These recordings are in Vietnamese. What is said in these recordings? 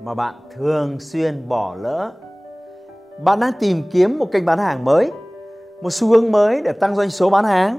mà bạn thường xuyên bỏ lỡ. Bạn đang tìm kiếm một kênh bán hàng mới, một xu hướng mới để tăng doanh số bán hàng,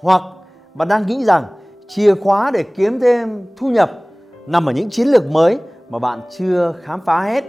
hoặc bạn đang nghĩ rằng chìa khóa để kiếm thêm thu nhập nằm ở những chiến lược mới mà bạn chưa khám phá hết.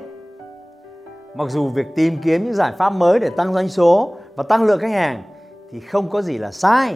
Mặc dù việc tìm kiếm những giải pháp mới để tăng doanh số và tăng lượng khách hàng thì không có gì là sai,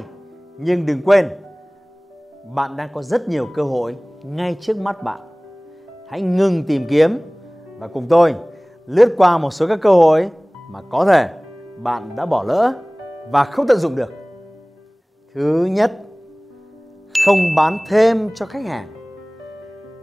nhưng đừng quên bạn đang có rất nhiều cơ hội ngay trước mắt bạn. Hãy ngừng tìm kiếm và cùng tôi lướt qua một số các cơ hội mà có thể bạn đã bỏ lỡ và không tận dụng được. Thứ nhất, không bán thêm cho khách hàng.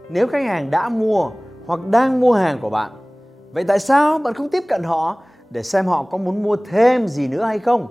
Nếu khách hàng đã mua hoặc đang mua hàng của bạn, vậy tại sao bạn không tiếp cận họ để xem họ có muốn mua thêm gì nữa hay không?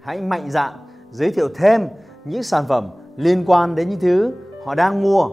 Hãy mạnh dạn giới thiệu thêm những sản phẩm liên quan đến những thứ họ đang mua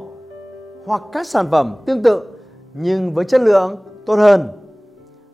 hoặc các sản phẩm tương tự nhưng với chất lượng tốt hơn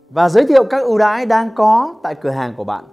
và giới thiệu các ưu đãi đang có tại cửa hàng của bạn.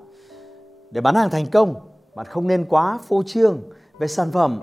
Để bán hàng thành công, bạn không nên quá phô trương về sản phẩm.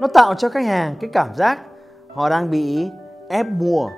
Nó tạo cho khách hàng cái cảm giác họ đang bị ép mua.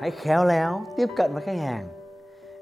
Hãy khéo léo tiếp cận với khách hàng.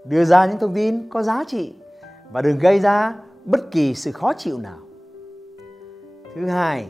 Đưa ra những thông tin có giá trị và đừng gây ra bất kỳ sự khó chịu nào. Thứ hai,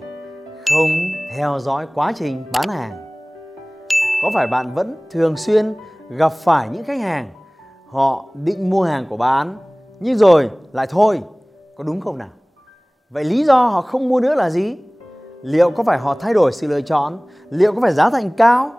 không theo dõi quá trình bán hàng. Có phải bạn vẫn thường xuyên gặp phải những khách hàng họ định mua hàng của bạn nhưng rồi lại thôi, có đúng không nào? Vậy lý do họ không mua nữa là gì? Liệu có phải họ thay đổi sự lựa chọn? Liệu có phải giá thành cao?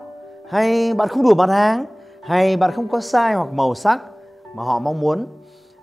Hay bạn không đủ mặt hàng? Hay bạn không có size hoặc màu sắc mà họ mong muốn?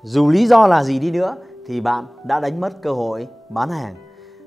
Dù lý do là gì đi nữa thì bạn đã đánh mất cơ hội bán hàng.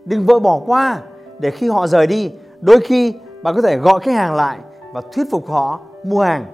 Đừng vội bỏ qua để khi họ rời đi, đôi khi bạn có thể gọi khách hàng lại và thuyết phục họ mua hàng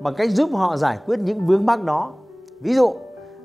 bằng cách giúp họ giải quyết những vướng mắc đó. Ví dụ,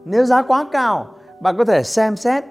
nếu giá quá cao, bạn có thể xem xét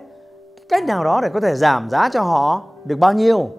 cách nào đó để có thể giảm giá cho họ được bao nhiêu.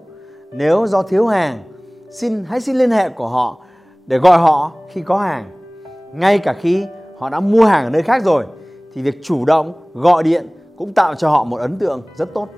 Nếu do thiếu hàng, xin hãy xin liên hệ của họ để gọi họ khi có hàng. Ngay cả khi họ đã mua hàng ở nơi khác rồi thì việc chủ động gọi điện cũng tạo cho họ một ấn tượng rất tốt.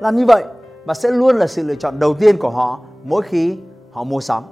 Làm như vậy, và sẽ luôn là sự lựa chọn đầu tiên của họ mỗi khi họ mua sắm.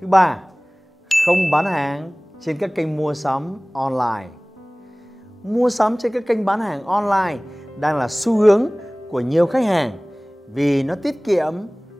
Thứ ba, không bán hàng trên các kênh mua sắm online. Mua sắm trên các kênh bán hàng online đang là xu hướng của nhiều khách hàng vì nó tiết kiệm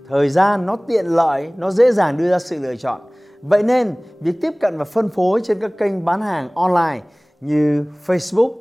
thời gian, nó tiện lợi, nó dễ dàng đưa ra sự lựa chọn. Vậy nên, việc tiếp cận và phân phối trên các kênh bán hàng online như Facebook,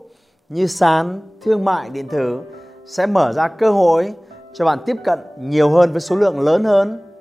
như sàn thương mại điện tử sẽ mở ra cơ hội cho bạn tiếp cận nhiều hơn với số lượng lớn hơn.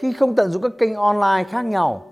Khi không tận dụng các kênh online khác nhau,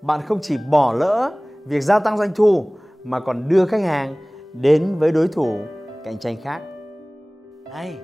bạn không chỉ bỏ lỡ việc gia tăng doanh thu mà còn đưa khách hàng đến với đối thủ cạnh tranh khác. Hay,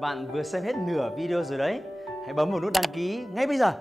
bạn vừa xem hết nửa video rồi đấy. Hãy bấm vào nút đăng ký ngay bây giờ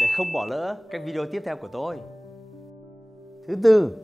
để không bỏ lỡ các video tiếp theo của tôi. Thứ tư,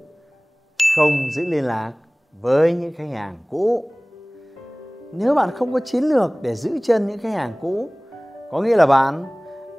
không giữ liên lạc với những khách hàng cũ. Nếu bạn không có chiến lược để giữ chân những khách hàng cũ, có nghĩa là bạn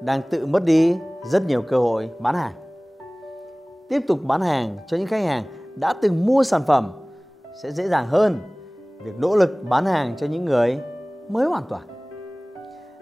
đang tự mất đi rất nhiều cơ hội bán hàng. Tiếp tục bán hàng cho những khách hàng đã từng mua sản phẩm sẽ dễ dàng hơn việc nỗ lực bán hàng cho những người mới hoàn toàn.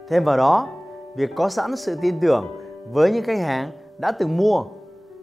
Thêm vào đó, việc có sẵn sự tin tưởng với những khách hàng đã từng mua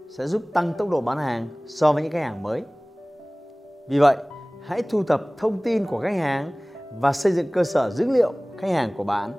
sẽ giúp tăng tốc độ bán hàng so với những khách hàng mới. Vì vậy, hãy thu thập thông tin của khách hàng và xây dựng cơ sở dữ liệu khách hàng của bạn.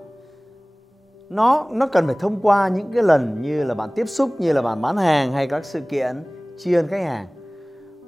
Nó nó cần phải thông qua những cái lần như là bạn tiếp xúc như là bạn bán hàng hay các sự kiện tri ân khách hàng.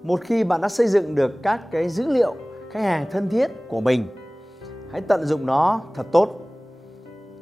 Một khi bạn đã xây dựng được các cái dữ liệu khách hàng thân thiết của mình hãy tận dụng nó thật tốt.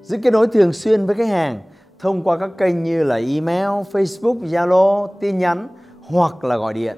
Giữ kết nối thường xuyên với khách hàng thông qua các kênh như là email, Facebook, Zalo, tin nhắn hoặc là gọi điện.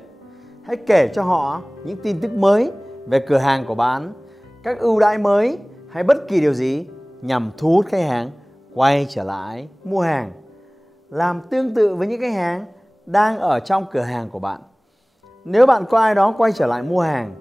Hãy kể cho họ những tin tức mới về cửa hàng của bạn, các ưu đãi mới hay bất kỳ điều gì nhằm thu hút khách hàng quay trở lại mua hàng. làm tương tự với những khách hàng đang ở trong cửa hàng của bạn. Nếu bạn có ai đó quay trở lại mua hàng,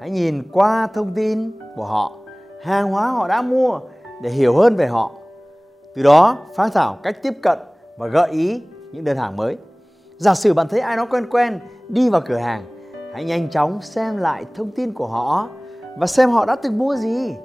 hãy nhìn qua thông tin của họ, hàng hóa họ đã mua để hiểu hơn về họ. Từ đó phát thảo cách tiếp cận và gợi ý những đơn hàng mới. Giả sử bạn thấy ai đó quen quen đi vào cửa hàng, hãy nhanh chóng xem lại thông tin của họ và xem họ đã từng mua gì,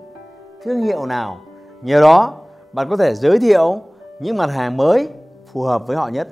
thương hiệu nào. Nhờ đó, bạn có thể giới thiệu những mặt hàng mới phù hợp với họ nhất.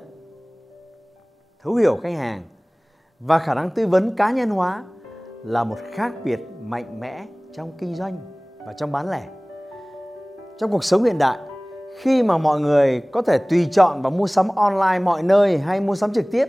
Thấu hiểu khách hàng và khả năng tư vấn cá nhân hóa là một khác biệt mạnh mẽ trong kinh doanh và trong bán lẻ. Trong cuộc sống hiện đại, khi mà mọi người có thể tùy chọn và mua sắm online mọi nơi hay mua sắm trực tiếp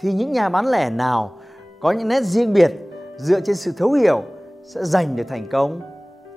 thì những nhà bán lẻ nào có những nét riêng biệt dựa trên sự thấu hiểu sẽ giành được thành công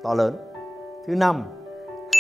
to lớn. Thứ năm,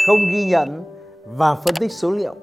không ghi nhận và phân tích số liệu.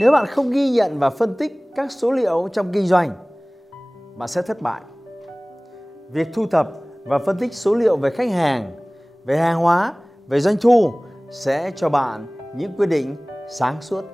Nếu bạn không ghi nhận và phân tích các số liệu trong kinh doanh, bạn sẽ thất bại. Việc thu thập và phân tích số liệu về khách hàng, về hàng hóa, về doanh thu sẽ cho bạn những quyết định sáng suốt.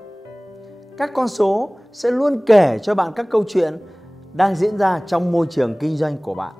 Các con số sẽ luôn kể cho bạn các câu chuyện đang diễn ra trong môi trường kinh doanh của bạn.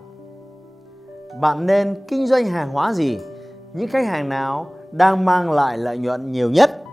Bạn nên kinh doanh hàng hóa gì? Những khách hàng nào đang mang lại lợi nhuận nhiều nhất?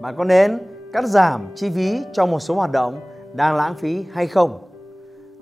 Bạn có nên cắt giảm chi phí cho một số hoạt động đang lãng phí hay không?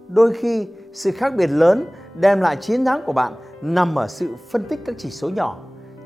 Đôi khi sự khác biệt lớn đem lại chiến thắng của bạn nằm ở sự phân tích các chỉ số nhỏ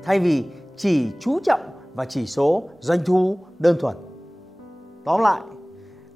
thay vì chỉ chú trọng và chỉ số doanh thu đơn thuần. Tóm lại,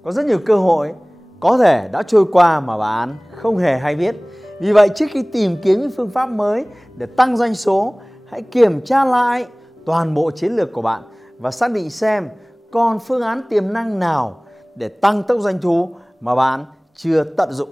có rất nhiều cơ hội có thể đã trôi qua mà bạn không hề hay biết. Vì vậy trước khi tìm kiếm những phương pháp mới để tăng doanh số, hãy kiểm tra lại toàn bộ chiến lược của bạn và xác định xem còn phương án tiềm năng nào để tăng tốc doanh thu mà bạn chưa tận dụng.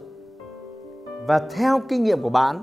Và theo kinh nghiệm của bạn,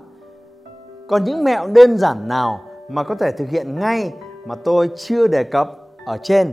còn những mẹo đơn giản nào mà có thể thực hiện ngay mà tôi chưa đề cập ở trên?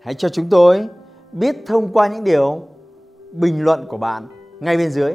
Hãy cho chúng tôi biết thông qua những điều bình luận của bạn ngay bên dưới.